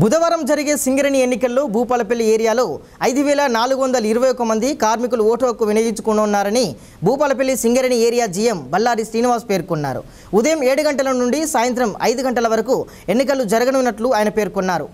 బుధవారం జరిగే సింగరేణి ఎన్నికల్లో భూపాలపల్లి ఏరియాలో ఐదు వేల నాలుగు వందల ఇరవై ఒక్క మంది కార్మికులు ఓటు హక్కు వినియోగించుకున్నారని భూపాలపల్లి సింగరేణి ఏరియా జీఎం బల్లారి శ్రీనివాస్ పేర్కొన్నారు. ఉదయం ఏడు గంటల నుండి సాయంత్రం ఐదు గంటల వరకు ఎన్నికలు జరగనున్నట్లు ఆయన పేర్కొన్నారు.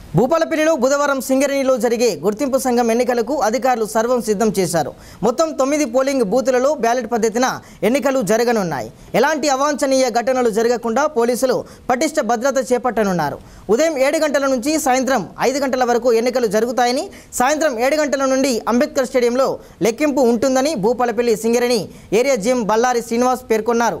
భూపాలపల్లిలో బుధవారం సింగరేణిలో జరిగే గుర్తింపు సంఘం ఎన్నికలకు అధికారులు సర్వం సిద్ధం చేశారు. మొత్తం తొమ్మిది పోలింగ్ బూతులలో బ్యాలెట్ పద్ధతిన ఎన్నికలు జరగనున్నాయి. ఎలాంటి అవాంఛనీయ ఘటనలు జరగకుండా పోలీసులు పటిష్ట భద్రత చేపట్టనున్నారు. ఉదయం ఏడు గంటల నుంచి సాయంత్రం ఐదు గంటల వరకు ఎన్నికలు జరుగుతాయని సాయంత్రం ఏడు గంటల నుండి అంబేద్కర్ స్టేడియంలో లెక్కింపు ఉంటుందని భూపాలపల్లి సింగరేణి ఏరియా జిఎం బల్లారి శ్రీనివాస్ పేర్కొన్నారు.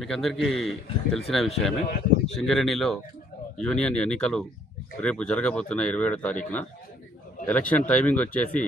మీకు అందరికీ తెలిసిన విషయమే సింగరేణిలో యూనియన్ ఎన్నికలు రేపు జరగబోతున్న ఇరవై ఏడో తారీఖున ఎలక్షన్ టైమింగ్ వచ్చేసి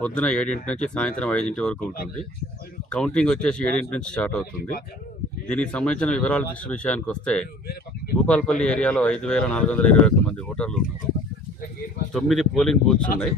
పొద్దున ఏడింటి నుంచి సాయంత్రం ఐదింటి వరకు ఉంటుంది. కౌంటింగ్ వచ్చేసి ఏడింటి నుంచి స్టార్ట్ అవుతుంది. దీనికి సంబంధించిన వివరాల దృష్టి విషయానికి వస్తే భూపాలపల్లి ఏరియాలో ఐదు వేల నాలుగు వందల ఇరవై ఒక్క మంది ఓటర్లు ఉన్నారు. తొమ్మిది పోలింగ్ బూత్స్ ఉన్నాయి.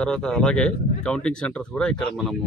తర్వాత అలాగే కౌంటింగ్ సెంటర్స్ కూడా ఇక్కడ మనము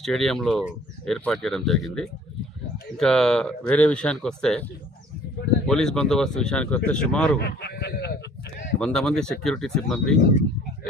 స్టేడియంలో ఏర్పాటు చేయడం జరిగింది. ఇంకా వేరే విషయానికి వస్తే పోలీస్ బందోబస్తు విషయానికి వస్తే సుమారు వంద మంది సెక్యూరిటీ సిబ్బంది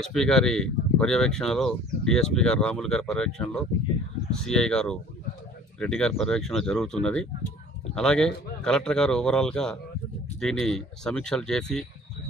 ఎస్పీ గారి పర్యవేక్షణలో డిఎస్పీ గారు రాములు గారి పర్యవేక్షణలో సిఐ గారు రెడ్డి గారి పర్యవేక్షణ జరుగుతున్నది. అలాగే కలెక్టర్ గారు ఓవరాల్గా దీన్ని సమీక్షలు చేసి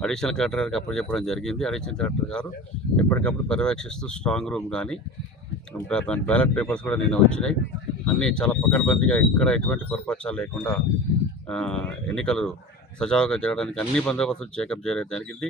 అడిషనల్ కలెక్టర్ గారికి అప్పచెప్పడం జరిగింది. అడిషనల్ కలెక్టర్ గారు ఎప్పటికప్పుడు పర్యవేక్షిస్తూ స్ట్రాంగ్ రూమ్ కానీ బ్యాలెట్ పేపర్స్ కూడా నిన్న వచ్చినాయి. అన్నీ చాలా పకడ్బందీగా ఎక్కడ ఎటువంటి పొరపచ్చాలు లేకుండా ఎన్నికలు సజావుగా జరగడానికి అన్ని బందోబస్తులు చేకప్ చేయడం జరిగింది.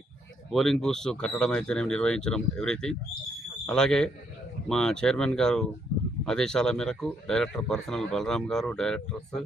పోలింగ్ బూత్స్ కట్టడం అయితేనేమి నిర్వహించడం ఎవ్రీథింగ్ అలాగే మా చైర్మన్ గారు ఆదేశాల మేరకు డైరెక్టర్ పర్సనల్ బలరాం గారు డైరెక్టర్స్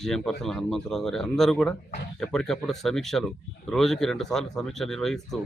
జిఎం పర్సనల్ హనుమంతరావు గారు అందరూ కూడా ఎప్పటికప్పుడు సమీక్షలు రోజుకి రెండు సార్లు సమీక్షలు నిర్వహిస్తూ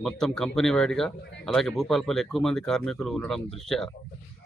మొత్తం కంపెనీ వైడ్గా అలాగే భూపాలపల్లి ఎక్కువ మంది కార్మికులు ఉండడం దృష్ట్యా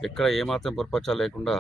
ఎక్కడ ఏమాత్రం పొరపచ్చాలు లేకుండా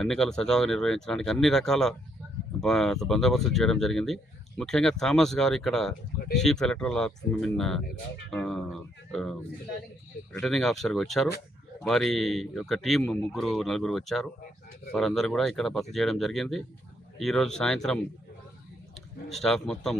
ఎన్నికలు సజావుగా నిర్వహించడానికి అన్ని రకాల బందోబస్తు చేయడం జరిగింది. ముఖ్యంగా థామస్ గారు ఇక్కడ చీఫ్ ఎలక్టరల్ మీన్ రిటర్నింగ్ ఆఫీసర్గా వచ్చారు. వారి యొక్క టీం ముగ్గురు నలుగురు వచ్చారు. వారందరూ కూడా ఇక్కడ బస చేయడం జరిగింది. ఈరోజు సాయంత్రం స్టాఫ్ మొత్తం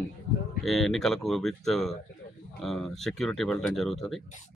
ఎన్నికలకు విత్ సెక్యూరిటీ వెళ్ళడం జరుగుతుంది.